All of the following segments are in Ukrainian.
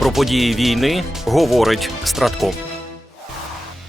Про події війни говорить Стратко.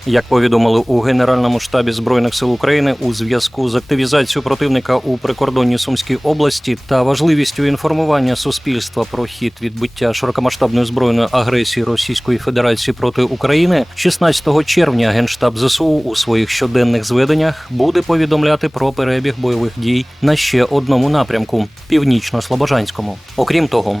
Як повідомили у Генеральному штабі збройних сил України у зв'язку з активізацією противника у прикордонній Сумській області та важливістю інформування суспільства про хід відбиття широкомасштабної збройної агресії Російської Федерації проти України, 16 червня Генштаб ЗСУ у своїх щоденних зведеннях буде повідомляти про перебіг бойових дій на ще одному напрямку північно-слобожанському. Окрім того,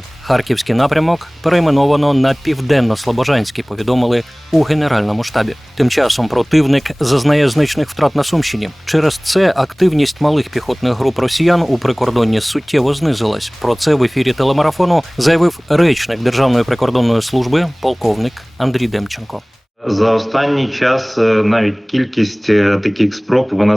Харківський напрямок перейменовано на південно-слобожанський. Повідомили у генеральному штабі. Тим часом противник зазнає значних втрат на Сумщині. Через це активність малих піхотних груп росіян у прикордонні суттєво знизилась. Про це в ефірі телемарафону заявив речник Державної прикордонної служби полковник Андрій Демченко. За останній час е, навіть кількість е, таких спроб вона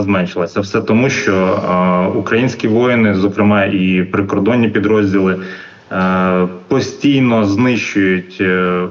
зменшилася. Все тому, що українські воїни, зокрема і прикордонні підрозділи, постійно знищують е,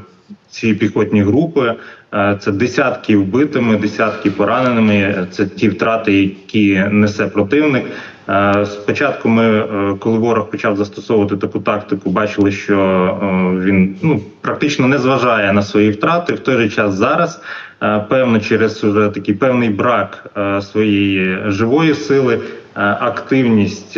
ці піхотні групи. Е, Це десятки вбитими, десятки пораненими. Це ті втрати, які несе противник. Е, Спочатку ми, е, коли ворог почав застосовувати таку тактику, бачили, що е, він ну практично не зважає на свої втрати. В той же час зараз, е, певно, через уже такий певний брак е, своєї живої сили, е, активність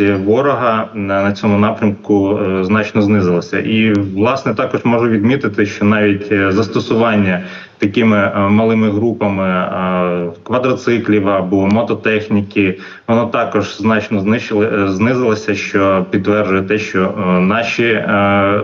ворога на, на цьому напрямку е, значно знизилася. І власне також можу відмітити, що навіть е, застосування такими е, малими групами е, квадроциклів або мототехніки, воно також значно знищили, е, знизилося, що підтверджує те, що наші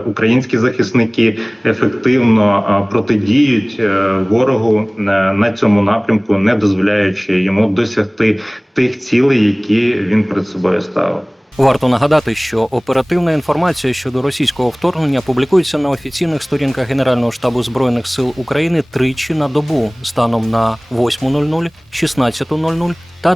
українські захисники ефективно протидіють ворогу на цьому напрямку, не дозволяючи йому досягти тих цілей, які він перед собою ставив. Варто нагадати, що оперативна інформація щодо російського вторгнення публікується на офіційних сторінках Генерального штабу збройних сил України тричі на добу станом на 8.00, 16.00 та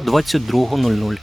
22.00.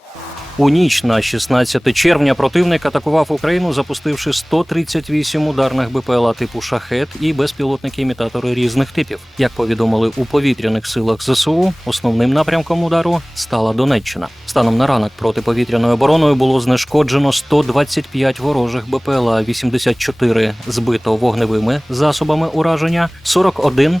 У ніч на 16 червня противник атакував Україну, запустивши 138 ударних БПЛА типу шахет і безпілотники-імітатори різних типів. Як повідомили у повітряних силах ЗСУ, основним напрямком удару стала Донеччина. Станом на ранок протиповітряною обороною було знешкоджено 125 ворожих БПЛА, 84 збито вогневими засобами ураження, 41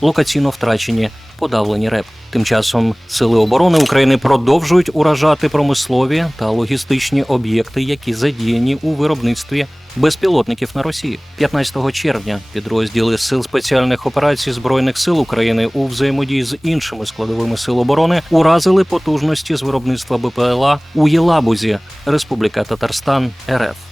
локаційно втрачені подавлені РЕП. Тим часом сили оборони України продовжують уражати промислові та логістичні об'єкти, які задіяні у виробництві безпілотників на Росії. 15 червня підрозділи сил спеціальних операцій збройних сил України у взаємодії з іншими складовими сил оборони уразили потужності з виробництва БПЛА у Єлабузі, Республіка Татарстан, РФ.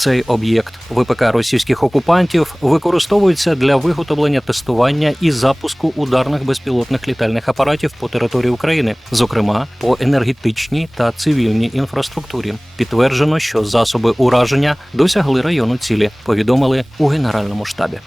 Цей об'єкт ВПК російських окупантів використовується для виготовлення тестування і запуску ударних безпілотних літальних апаратів по території України, зокрема по енергетичній та цивільній інфраструктурі. Підтверджено, що засоби ураження досягли району цілі. Повідомили у генеральному штабі.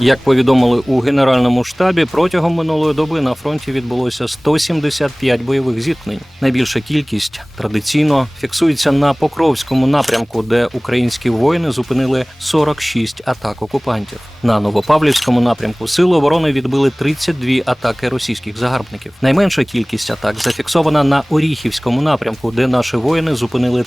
Як повідомили у генеральному штабі, протягом минулої доби на фронті відбулося 175 бойових зіткнень. Найбільша кількість традиційно фіксується на Покровському напрямку, де українські воїни зупинили 46 атак окупантів. На Новопавлівському напрямку сили оборони відбили 32 атаки російських загарбників. Найменша кількість атак зафіксована на Оріхівському напрямку, де наші воїни зупинили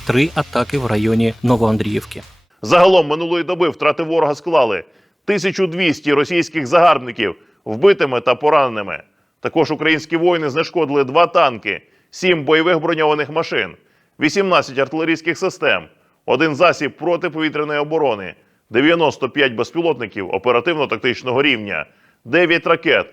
три атаки в районі Новоандріївки. Загалом минулої доби втрати ворога склали 1200 російських загарбників вбитими та пораненими. Також українські воїни знешкодили два танки, 7 бойових броньованих машин, 18 артилерійських систем, один засіб протиповітряної оборони, 95 безпілотників оперативно-тактичного рівня, 9 ракет,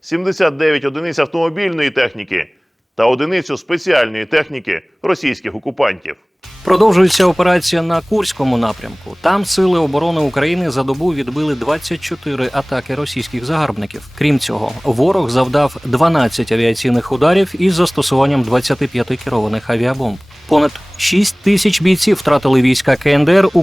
79 одиниць автомобільної техніки та одиницю спеціальної техніки російських окупантів. Продовжується операція на Курському напрямку. Там сили оборони України за добу відбили 24 атаки російських загарбників. Крім цього, ворог завдав 12 авіаційних ударів із застосуванням 25 керованих авіабомб. Понад 6 тисяч бійців втратили війська КНДР у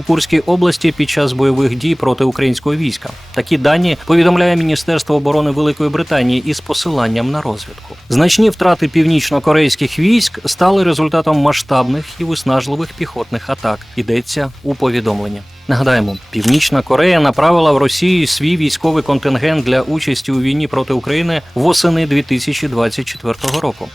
Курській області під час бойових дій проти українського війська. Такі дані повідомляє Міністерство оборони Великої Британії із посиланням на розвідку. Значні втрати північно-корейських військ стали результатом масштабних і виснажливих піхотних атак. Йдеться у повідомленні. Нагадаємо, Північна Корея направила в Росію свій військовий контингент для участі у війні проти України восени 2024 року.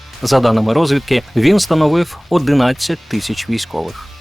За даними розвідки, він становив 11 тисяч військових.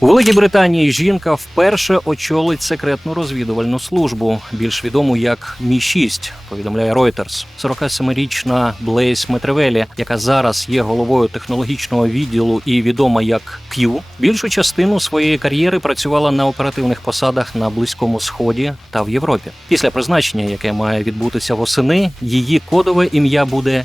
У Великій Британії жінка вперше очолить секретну розвідувальну службу, більш відому як Мі 6 повідомляє Reuters. 47-річна Блейс Метревелі, яка зараз є головою технологічного відділу і відома як Q, більшу частину своєї кар'єри працювала на оперативних посадах на близькому сході та в Європі. Після призначення, яке має відбутися восени, її кодове ім'я буде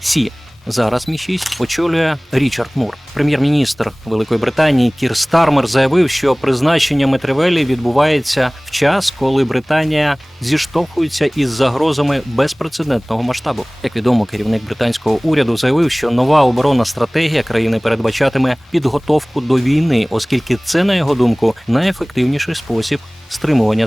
Сі. Зараз Мі 6 очолює Річард Мур. Прем'єр-міністр Великої Британії Кір Стармер заявив, що призначення Метревелі відбувається в час, коли Британія зіштовхується із загрозами безпрецедентного масштабу. Як відомо, керівник британського уряду заявив, що нова оборонна стратегія країни передбачатиме підготовку до війни, оскільки це, на його думку, найефективніший спосіб стримування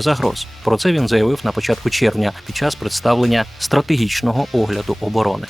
загроз. Про це він заявив на початку червня під час представлення стратегічного огляду оборони.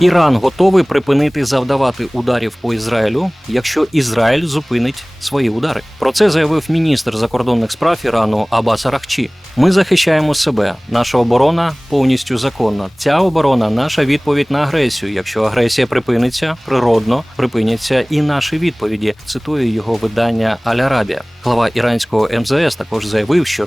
Іран готовий припинити завдавати ударів по Ізраїлю, якщо Ізраїль зупинить свої удари. Про це заявив міністр закордонних справ Ірану Абас Арахчі. Ми захищаємо себе. Наша оборона повністю законна. Ця оборона наша відповідь на агресію. Якщо агресія припиниться, природно припиняться і наші відповіді. Цитує його видання Аль-Арабія. Глава іранського МЗС також заявив, що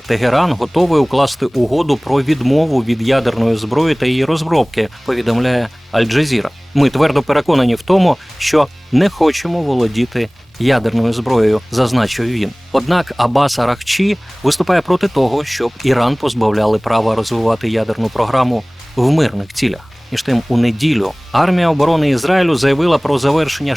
Тегеран готовий укласти угоду про відмову від ядерної зброї та її розробки. Повідомляє Аль-Джазіра. Ми твердо переконані в тому, що не хочемо володіти ядерною зброєю, зазначив він. Однак Абас Арахчі виступає проти того, щоб Іран позбавляли права розвивати ядерну програму в мирних цілях. Між тим, у неділю армія оборони Ізраїлю заявила про завершення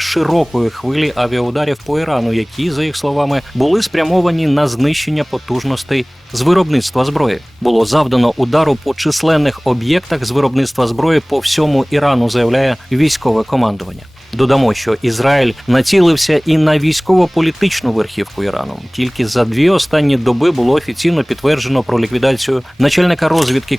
широкої хвилі авіаударів по Ірану, які, за їх словами, були спрямовані на знищення потужностей з виробництва зброї. Було завдано удару по численних об'єктах з виробництва зброї по всьому Ірану, заявляє військове командування. Додамо, що Ізраїль націлився і на військово-політичну верхівку Ірану. Тільки за дві останні доби було офіційно підтверджено про ліквідацію начальника розвідки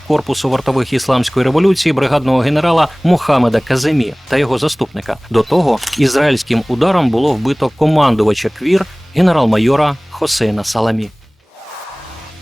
корпусу вартових ісламської революції бригадного генерала Мохамеда Каземі та його заступника. До того ізраїльським ударом було вбито командувача квір генерал-майора Хосейна Саламі.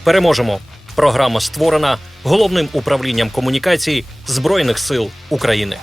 Переможемо. Програма створена головним управлінням комунікацій Збройних сил України.